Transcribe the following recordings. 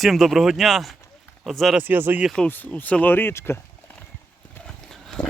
Всім доброго дня. От зараз я заїхав у село Річка.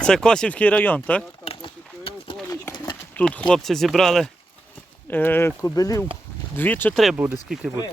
Це Косівський район, так? Тут хлопці зібрали е, кобилів. Дві чи три буде, скільки буде?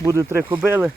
Буде три кобили.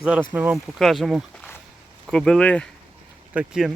Зараз ми вам покажемо кобили такі,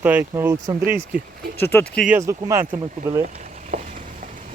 так як Новоолександрійські. Чи то такі є з документами кобили?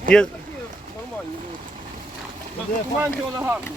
Є, Нормально. Документи вони гарні.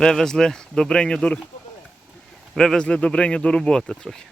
Вивезли Добриню до, вивезли Добриню до роботи трохи.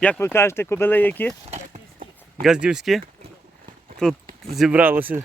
Як ви кажете, кобили які? Газдівські? Тут зібралося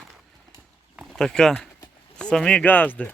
така самі газди.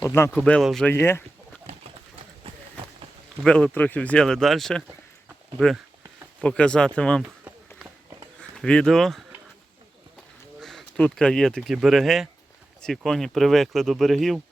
Одна кобила вже є. Кобилу трохи взяли далі, аби показати вам відео. Тут є такі береги, ці коні привикли до берегів,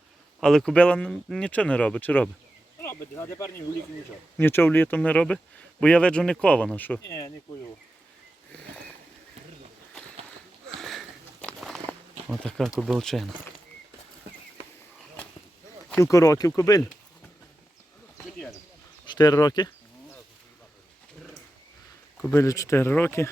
але кобила нічого не робить, чи робить? Робить, а тепер ні гулік нічого. Нічого літом не робить, бо я виджу не кована, що. Ні, не кую. Отака кобилчина. Кілька років кобиль? Чотири. 4 роки. Кобилі 4 роки.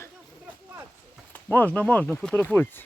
Можна, можна, фотографуйтесь.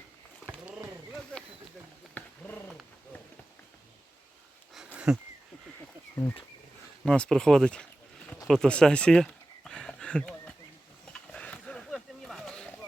От. У нас проходить фотосесія.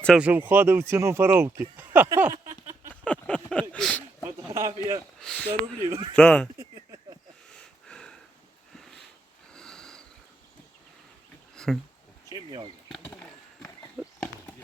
Це вже входить в ціну паровки. Фотографія 100 рублів. Так. Чим його?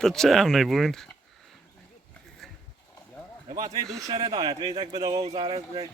Та чемний, бо він. Нема, твій душ ще не дає, твій так би давав зараз, блядь.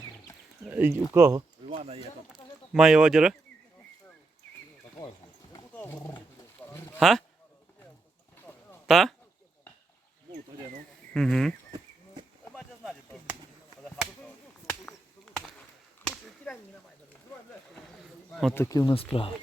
Й- У кого? У Івана є там. Має одіра? Га? Та? Був тоді, ну. Угу. У нас справи.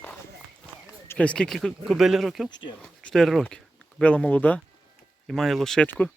Чекай, скільки ко- кобилі років? Чотири. Чотири роки. Кобила молода і має лошечку.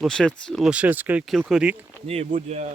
Лошиць, лошечка кілька рік. Ні, буде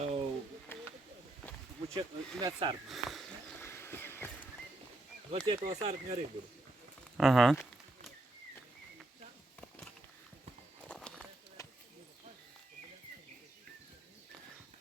кінець серпня. 20 серпня рік буде. Ага.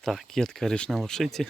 Так, є така річна лошиці.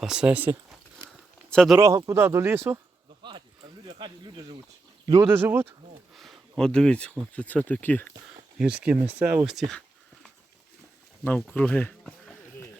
Пасесі. Це дорога куди? До лісу? До хаті, там люди, хаті, люди живуть. Люди живуть? От дивіться, хлопці, це такі гірські місцевості. Навкруги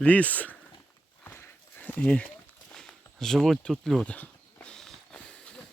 ліс. І живуть тут люди.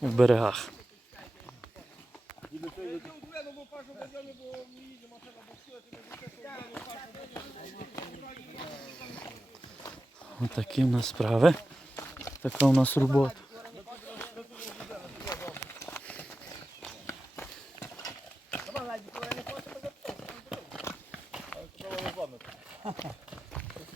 У берегах. Ось такі в нас справи. Така у нас робота.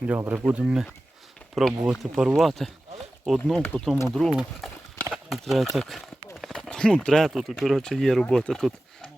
Добре, будемо ми пробувати парувати одну, потім другу. І треба так. Тому трету, коротше є робота тут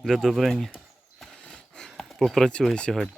для Добрині. Попрацює сьогодні.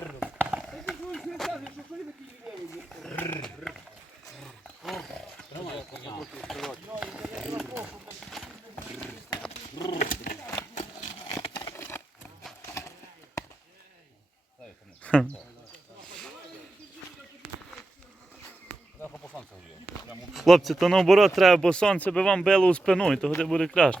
Хлопці, то наоборот треба, бо сонце би вам било у спину і того де буде краще.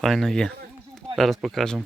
Файно є. Зараз покажемо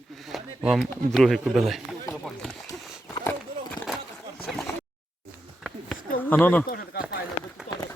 вам другий кобилей. Ану, ну.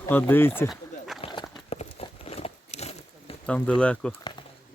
От дивіться. Там далеко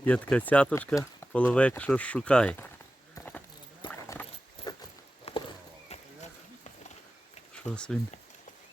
є така цяточка, половик щось шукає. Щось він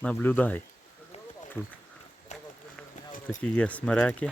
наблюдає. Тут такі є смереки.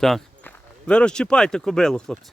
Так. Ви розчіпайте кобилу, хлопці.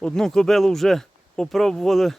Одну кобилу вже попробували,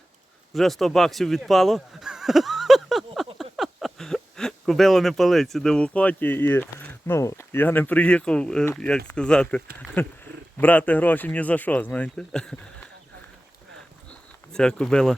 вже 100 баксів відпало. Кобила не палить сюди в охоті і ну, я не приїхав, е, як сказати, брати гроші ні за що, знаєте. Ця кобила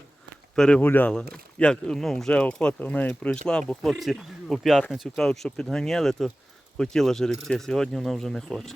перегуляла. Як, ну, вже охота в неї пройшла, бо хлопці у п'ятницю кажуть, що підганяли, то хотіла жеребця, сьогодні вона вже не хоче.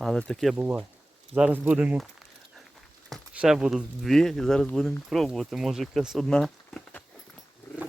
Але таке буває. Зараз будемо. Ще будуть дві і зараз будемо пробувати. Може якась одна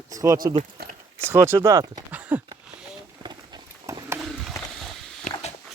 схоче, до... схоче дати.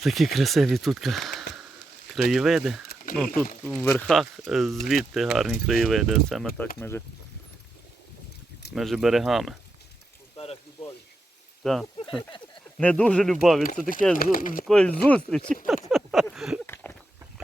Такі красиві тут краєвиди. Ну тут в верхах е, звідти гарні краєвиди. Це ми так між, між берегами. Берег любові. Так. Не дуже любові, це таке з якоїсь зустрічі.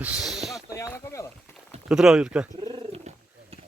Стояла кобила? Петро Юрка.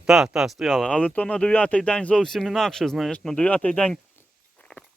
Так, так, стояла. Але то на дев'ятий день зовсім інакше, знаєш. На дев'ятий день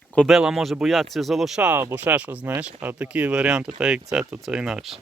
кобила може боятися за лоша або ще щось, знаєш. А такі варіанти, так як це, то це інакше.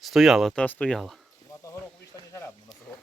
Стояла, та стояла. Вона того року вийшла не жарабно на село.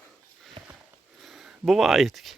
Буває таке.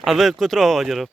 А ви котрого одіру?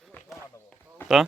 Так?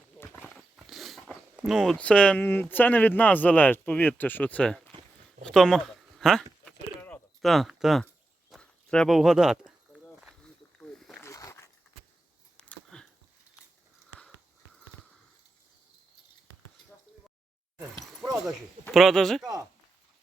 Ну, це, це не від нас залежить, повірте, що це. Хто мо... Га? Так, так. Треба вгадати. продажі. Продажі? Так.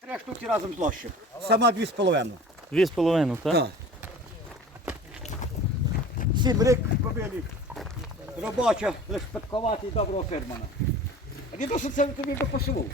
Три штуки разом з лощем. Сама дві з половиною. Дві з половиною, так? Так. Сім рік кобилі. Робоча, лише питкувати і доброго фермана. А він що це тобі би посував.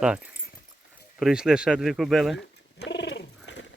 Так. Прийшли ще дві кобили.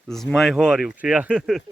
З майгорів. Чи я?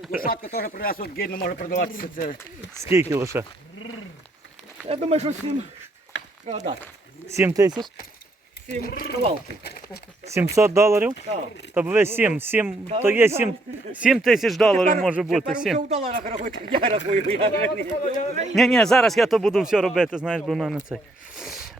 Лошадка теж принесла от гейно може продаватися. Це. Скільки лише? Я думаю, що сім треба дати. Сім тисяч? Сім кавалків. 700 доларів? Так. Та ви 7, 7, то є 7, 7 тисяч доларів може бути. Тепер 7. доларах рахуйте, я рахую, я. Ні, ні, зараз я то буду все робити, знаєш, бо воно не цей.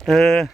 Е,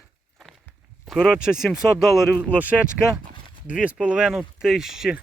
коротше, 700 доларів лошечка, 2,5 тисячі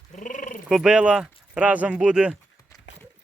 кобила, разом буде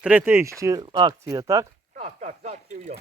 3 тисячі акція, так? Так, так, так, сів.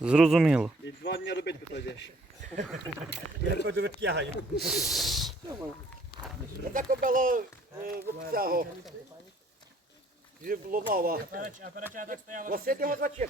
Зрозуміло. І два дні робити то йдеш. Я ходу відтягаю. Це кобила в цього. Зіблунова. А переча так стояла. Василь його звати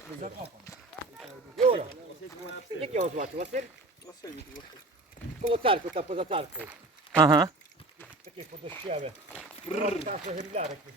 Юра, як його звати? Василь? Василь. Коло церкви та поза церквою. Ага. Такий подощавий.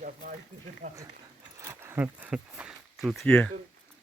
я знаю. Тут є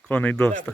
коней доста.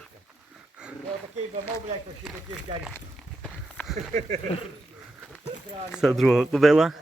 Такий домовляй, то ще такий дядь. Це друга кобила.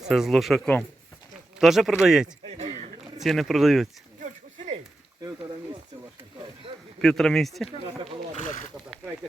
Це з лошаком. Теж продається? Ці не продаються. Півтора голова далеко така, третя.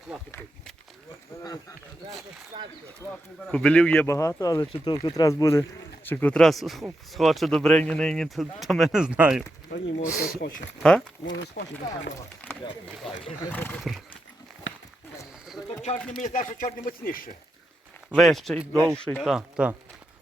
Кобилів є багато, але чи то котрас буде, чи котрас схоче до бревні нині, то, то ми не знаю. Та ні, може хтось хоче. А? Може схоче до самого. То чорний мені здається, чорний міцніше. Вищий, довший, так, так.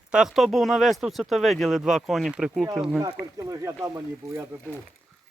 Та хто був на виставці, то виділи, два коні Я прикупив. ну. так я дома не був, я би був.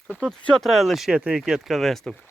Та тут все треба лишити, як є така виставка.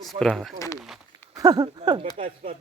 Справи.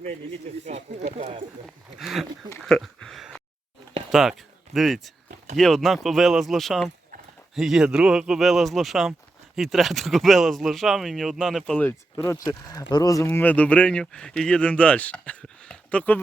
Ніч страху, вертайся. Так, дивіться, є одна кобила з лошам, є друга кобила з лошам. і третя кобила з лошами, і ні одна не палиться. Коротше, грузимо ми добриню і їдемо далі. То коб...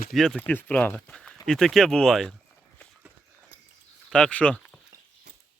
От Є такі справи. І таке буває. Так що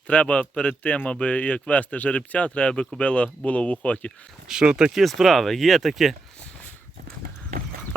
треба перед тим, аби як вести жеребця, треба, аби кобила була в охоті. Що такі справи, є таке.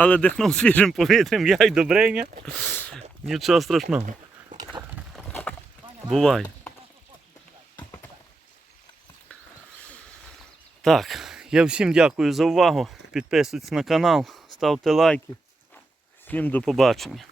Але дихнув свіжим повітрям, я й добриня. Нічого страшного. Буває. Так, я всім дякую за увагу. Підписуйтесь на канал, ставте лайки. Всім до побачення.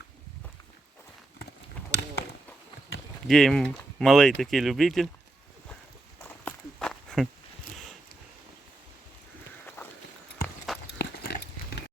Є малий такий любитель.